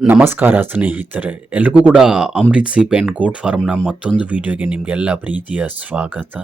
ನಮಸ್ಕಾರ ಸ್ನೇಹಿತರೆ, ಎಲ್ರಿಗೂ ಕೂಡ ಅಮೃತ್ ಸೀಪ್ ಆ್ಯಂಡ್ ಗೋಟ್ ಫಾರ್ಮ್ನ ಮತ್ತೊಂದು ವಿಡಿಯೋಗೆ ನಿಮಗೆಲ್ಲ ಪ್ರೀತಿಯ ಸ್ವಾಗತ.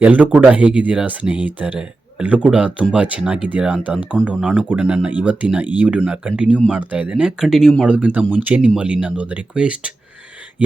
ಎಲ್ಲರೂ ಕೂಡ ಹೇಗಿದ್ದೀರಾ ಸ್ನೇಹಿತರೆ? ಎಲ್ಲರೂ ಕೂಡ ತುಂಬ ಚೆನ್ನಾಗಿದ್ದೀರಾ ಅಂತ ಅಂದ್ಕೊಂಡು ನಾನು ಕೂಡ ನನ್ನ ಇವತ್ತಿನ ಈ ವಿಡಿಯೋನ ಕಂಟಿನ್ಯೂ ಮಾಡ್ತಾ ಇದ್ದೇನೆ. ಕಂಟಿನ್ಯೂ ಮಾಡೋದಕ್ಕಿಂತ ಮುಂಚೆ ನಿಮ್ಮಲ್ಲಿ ನನ್ನೊಂದು ರಿಕ್ವೆಸ್ಟ್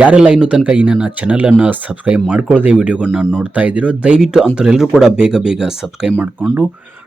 ಯಾರೆಲ್ಲ ಇನ್ನೂ ತನಕ ಈ ನನ್ನ ಚಾನಲನ್ನು ಸಬ್ಸ್ಕ್ರೈಬ್ ಮಾಡ್ಕೊಳ್ಳದೆ ವಿಡಿಯೋಗಳನ್ನ ನೋಡ್ತಾ ಇದ್ದೀರೋ, ದಯವಿಟ್ಟು ಅಂಥವ್ರೆಲ್ಲರೂ ಕೂಡ ಬೇಗ ಬೇಗ ಸಬ್ಸ್ಕ್ರೈಬ್ ಮಾಡಿಕೊಂಡು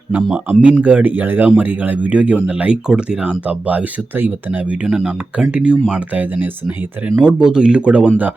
ನಮ್ಮ ಅಮೀನ್ಗಢ್ ಎಳಗಾ ಮರಿಗಳ ವಿಡಿಯೋಗೆ ಒಂದು ಲೈಕ್ ಕೊಡ್ತೀರಾ ಅಂತ ಭಾವಿಸುತ್ತಾ ಇವತ್ತಿನ ವಿಡಿಯೋನ ನಾನು ಕಂಟಿನ್ಯೂ ಮಾಡ್ತಾ ಇದ್ದೇನೆ ಸ್ನೇಹಿತರೆ. ನೋಡ್ಬೋದು, ಇಲ್ಲೂ ಕೂಡ ಒಂದು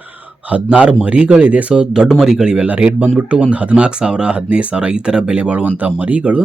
ಹದಿನಾರು ಮರಿಗಳಿದೆ. ಸೊ ದೊಡ್ಡ ಮರಿಗಳಿವೆಲ್ಲ ರೇಟ್ ಬಂದ್ಬಿಟ್ಟು ಒಂದು ಹದಿನಾಲ್ಕು ಸಾವಿರ, ಹದಿನೈದು ಸಾವಿರ ಈ ಥರ ಬೆಲೆ ಬಾಳುವಂಥ ಮರಿಗಳು.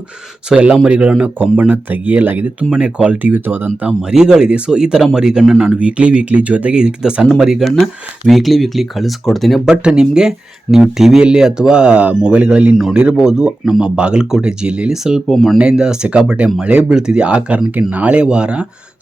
ಸೊ ಎಲ್ಲ ಮರಿಗಳನ್ನು ಕೊಂಬಣ್ಣ ತೆಗೆಯಲಾಗಿದೆ. ತುಂಬಾ ಕ್ವಾಲಿಟಿಯುತವಾದಂಥ ಮರಿಗಳಿದೆ. ಸೊ ಈ ಥರ ಮರಿಗಳನ್ನ ನಾನು ವೀಕ್ಲಿ ವೀಕ್ಲಿ ಜೊತೆಗೆ ಇದಕ್ಕಿಂತ ಸಣ್ಣ ಮರಿಗಳನ್ನ ವೀಕ್ಲಿ ವೀಕ್ಲಿ ಕಳಿಸ್ಕೊಡ್ತೀನಿ. ಬಟ್ ನಿಮಗೆ ನೀವು ಟಿ ವಿಯಲ್ಲಿ ಅಥವಾ ಮೊಬೈಲ್ಗಳಲ್ಲಿ ನೋಡಿರ್ಬೋದು. ನಮ್ಮ ಬಾಗಲಕೋಟೆ ಜಿಲ್ಲೆಯಲ್ಲಿ ಸ್ವಲ್ಪ ಮೊನ್ನೆಯಿಂದ ಸಿಕ್ಕಾಪಟ್ಟೆ ಮಳೆ ಬೀಳ್ತಿದೆ. ಆ ಕಾರಣಕ್ಕೆ ನಾಳೆ ವಾರ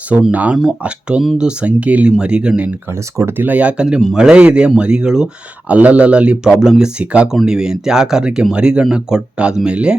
ಸೊ ನಾನು ಅಷ್ಟೊಂದು ಸಂಖ್ಯೆಯಲ್ಲಿ ಮರಿಗಳನ್ನೇನು ಕಳಿಸ್ಕೊಡ್ತಿಲ್ಲ. ಯಾಕಂದರೆ ಮಳೆ ಇದೆ ಮರಿಗಳು ಅಲ್ಲಲ್ಲಲ್ಲಿ ಪ್ರಾಬ್ಲಮ್ಗೆ ಸಿಕ್ಕಾಕೊಂಡಿವೆ ಅಂತ. ಆ ಕಾರಣಕ್ಕೆ ಮರಿಗಳನ್ನ ಕೊಟ್ಟಾದಮೇಲೆ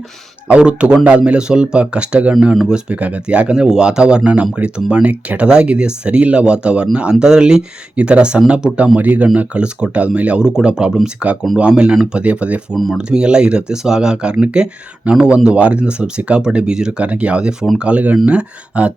ಅವರು ತೊಗೊಂಡಾದ್ಮೇಲೆ ಸ್ವಲ್ಪ ಕಷ್ಟಗಳನ್ನ ಅನುಭವಿಸ್ಬೇಕಾಗತ್ತೆ. ಯಾಕಂದರೆ ವಾತಾವರಣ ನಮ್ಮ ಕಡೆ ತುಂಬಾ ಕೆಟ್ಟದಾಗಿದೆ ಸರಿ ಇಲ್ಲ ವಾತಾವರಣ. ಅಂಥದ್ರಲ್ಲಿ ಈ ಥರ ಸಣ್ಣ ಪುಟ್ಟ ಮರಿಗಳನ್ನ ಕಳಿಸ್ಕೊಟ್ಟಾದ್ಮೇಲೆ ಅವರು ಕೂಡ ಪ್ರಾಬ್ಲಮ್ ಸಿಕ್ಕಾಕೊಂಡು, ಆಮೇಲೆ ನನಗೆ ಪದೇ ಪದೇ ಫೋನ್ ಮಾಡೋದು ಹೀಗೆಲ್ಲ ಇರುತ್ತೆ. ಸೊ, ಆಗ ಕಾರಣಕ್ಕೆ ನಾನು ಒಂದು ವಾರದಿಂದ ಸ್ವಲ್ಪ ಸಿಕ್ಕಾಪಟ್ಟೆ ಬೀಜಿರೋ ಕಾರಣಕ್ಕೆ ಯಾವುದೇ ಫೋನ್ ಕಾಲ್ಗಳನ್ನ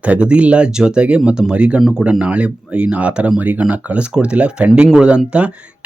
ತೆಗೆದಿಲ್ಲ. ಜೊತೆಗೆ ಮತ್ತು ಮರಿಗಳನ್ನು ಕೂಡ ನಾಳೆ ಇನ್ನು ಆ ಥರ ಮರಿಗಳನ್ನ ಕಳಿಸ್ಕೊಡ್ತಿಲ್ಲ. ಫೆಂಡಿಂಗ್ ಉಳಿದಂಥ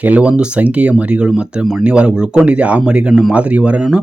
ಕೆಲವೊಂದು ಸಂಖ್ಯೆಯ ಮರಿಗಳು ಮಾತ್ರ ಮೊನ್ನೆ ವಾರ ಉಳ್ಕೊಂಡಿದೆ. ಆ ಮರಿಗಳನ್ನ ಮಾತ್ರ ಈ ವಾರ ನಾನು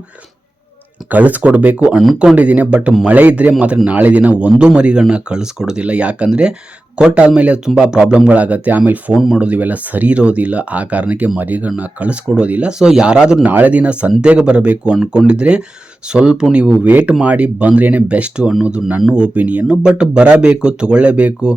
ಕಳಿಸ್ಕೊಡ್ಬೇಕು ಅಂದ್ಕೊಂಡಿದ್ದೀನಿ ಬಟ್ ಮಳೆ ಇದ್ದರೆ ಮಾತ್ರ ನಾಳೆ ದಿನ ಒಂದು ಮರಿಗಳನ್ನ ಕಳಿಸ್ಕೊಡೋದಿಲ್ಲ. ಯಾಕಂದರೆ ಕೊಟ್ಟಾದಮೇಲೆ ತುಂಬ ಪ್ರಾಬ್ಲಮ್ಗಳಾಗತ್ತೆ. ಆಮೇಲೆ ಫೋನ್ ಮಾಡೋದು ಇವೆಲ್ಲ ಸರಿ ಇರೋದಿಲ್ಲ. ಆ ಕಾರಣಕ್ಕೆ ಮರಿಗಳನ್ನ ಕಳಿಸ್ಕೊಡೋದಿಲ್ಲ. ಸೊ ಯಾರಾದರೂ ನಾಳೆ ದಿನ ಸಂತೆಗೆ ಬರಬೇಕು ಅಂದ್ಕೊಂಡಿದ್ರೆ ಸ್ವಲ್ಪ ನೀವು ವೇಟ್ ಮಾಡಿ ಬಂದ್ರೇ ಬೆಸ್ಟು ಅನ್ನೋದು ನನ್ನ ಒಪಿನಿಯನ್ನು ಬಟ್ ಬರಬೇಕು, ತಗೊಳ್ಳೇಬೇಕು.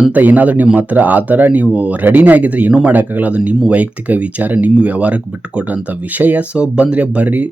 ಅಂತ ಏನಾದರೂ ನಿಮ್ಮ ಹತ್ರ ಆ ಥರ ನೀವು ರೆಡಿನೇ ಆಗಿದ್ರೆ ಏನೂ ಮಾಡೋಕ್ಕಾಗಲ್ಲ. ಅದು ನಿಮ್ಮ ವೈಯಕ್ತಿಕ ವಿಚಾರ, ನಿಮ್ಮ ವ್ಯವಹಾರಕ್ಕೆ ಬಿಟ್ಟುಕೊಟ್ಟಂಥ ವಿಷಯ. ಸೊ ಬಂದರೆ ಬರ್ರಿ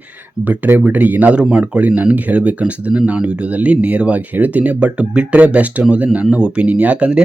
ಬಿಟ್ಟರೆ ಬಿಡ್ರಿ, ಏನಾದರೂ ಮಾಡ್ಕೊಳ್ಳಿ. ನನಗೆ ಹೇಳಬೇಕು ಅನಿಸೋದನ್ನು ನಾನು ವಿಡಿಯೋದಲ್ಲಿ ನೇರವಾಗಿ ಹೇಳ್ತೀನಿ. ಬಟ್ ಬಿಟ್ಟರೆ ಬೆಸ್ಟ್ ಅನ್ನೋದೇ ನನ್ನ ಒಪಿನಿಯನ್ ಯಾಕಂದರೆ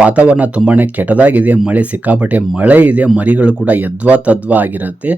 ವಾತಾವರಣ ತುಂಬಾ ಕೆಟ್ಟದಾಗಿದೆ. ಮಳೆ ಸಿಕ್ಕಾಪಟ್ಟೆ ಮಳೆ ಇದೆ. ಮರಿಗಳು ಕೂಡ ಯದ್ವಾ ತದ್ವಾ ಆಗಿರುತ್ತೆ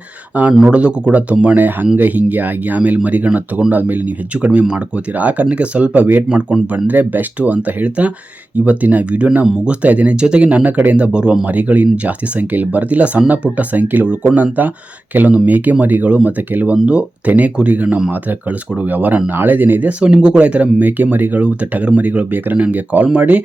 ನೋಡೋದಕ್ಕೂ ಕೂಡ ತುಂಬಾ ಹಂಗೆ ಹಿಂಗೆ ಆಗಿ, ಆಮೇಲೆ ಮರಿಗಳನ್ನ ತೊಗೊಂಡಾದ್ಮೇಲೆ ನೀವು ಹೆಚ್ಚು ಕಡಿಮೆ ಮಾಡ್ಕೋತೀರ. ಆ ಕಾರಣಕ್ಕೆ ಸ್ವಲ್ಪ ವೇಟ್ ಮಾಡ್ಕೊಂಡು ಬಂದರೆ ಬೆಸ್ಟು ಅಂತ ಹೇಳ್ತಾ ಇವತ್ತಿನ ವಿಡಿಯೋ ಮುಗಿಸ್ತಾ ಇದ್ದೇನೆ. ಜೊತೆಗೆ ನನ್ನ ಕಡೆಯಿಂದ ಬರುವ ಮರಿಗಳೇನು ಜಾಸ್ತಿ ಸಂಖ್ಯೆಯಲ್ಲಿ ಬರ್ತಿಲ್ಲ ಸಣ್ಣ ಪುಟ್ಟ ಸಂಖ್ಯೆಯಲ್ಲಿ ಉಳ್ಕೊಂಡಂಥ ಕೆಲವೊಂದು ಮೇಕೆ ಮರಿಗಳು ಮತ್ತು ಕೆಲವೊಂದು ತೆನೆ ಕುರಿಗಳನ್ನ ಮಾತ್ರ ಕಳಿಸ್ಕೊಡುವ ವ್ಯವಹಾರ ನಾಳೆ ದಿನ ಇದೆ. ಸೊ ನಿಮಗೂ ಕೂಡ ಈ ಥರ ಮೇಕೆ ಮರಿಗಳು ಮತ್ತು ಟಗರ್ ಮರಿಗಳು ಬೇಕಾದ್ರೆ ನನಗೆ ಕಾಲ್ ಮಾಡಿ.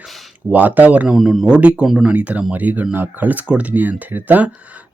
ವಾತಾವರಣವನ್ನು ನೋಡಿಕೊಂಡು ನಾನು ಈ ಥರ ಮರಿಗಳನ್ನ ಕಳಿಸ್ಕೊಡ್ತೀನಿ ಅಂತ ಹೇಳ್ತಾ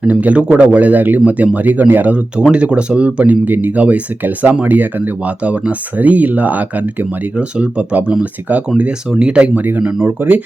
ನಿಮಗೆಲ್ಲರೂ ಕೂಡ ಒಳ್ಳೆಯದಾಗಲಿ ಮತ್ತು ಮರಿಗಳನ್ನ ಯಾರಾದರೂ ತೊಗೊಂಡಿದ್ದು ಕೂಡ ಸ್ವಲ್ಪ ನಿಮಗೆ ನಿಗಾ ವಹಿಸಿ ಕೆಲಸ ಮಾಡಿ. ಯಾಕಂದರೆ ವಾತಾವರಣ ಸರಿ ಇಲ್ಲ, ಆ ಕಾರಣಕ್ಕೆ ಮರಿಗಳು ಸ್ವಲ್ಪ ಪ್ರಾಬ್ಲಮಲ್ಲಿ ಸಿಕ್ಕಾಕೊಂಡಿದೆ. ಸೊ ನೀಟಾಗಿ ಮರಿಗಳನ್ನ ನೋಡ್ಕೊರಿ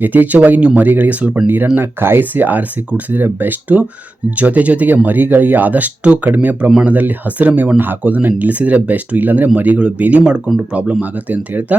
ಯಥೇಚ್ಛವಾಗಿ ನೀವು ಮರಿಗಳಿಗೆ ಸ್ವಲ್ಪ ನೀರನ್ನು ಕಾಯಿಸಿ, ಆರಿಸಿ ಕುಡಿಸಿದ್ರೆ ಬೆಸ್ಟು. ಜೊತೆ ಜೊತೆಗೆ ಮರಿಗಳಿಗೆ ಆದಷ್ಟು ಕಡಿಮೆ ಪ್ರಮಾಣದಲ್ಲಿ ಹಸಿರು ಮೇವನ್ನು ಹಾಕೋದನ್ನು ನಿಲ್ಲಿಸಿದರೆ ಬೆಸ್ಟು. ಇಲ್ಲಾಂದರೆ ಮರಿಗಳು ಬೇದಿ ಮಾಡಿಕೊಂಡು ಪ್ರಾಬ್ಲಮ್ ಆಗುತ್ತೆ ಅಂತ ಹೇಳ್ತಾ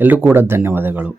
ಎಲ್ಲರೂ ಕೂಡ ಧನ್ಯವಾದಗಳು.